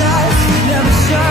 life.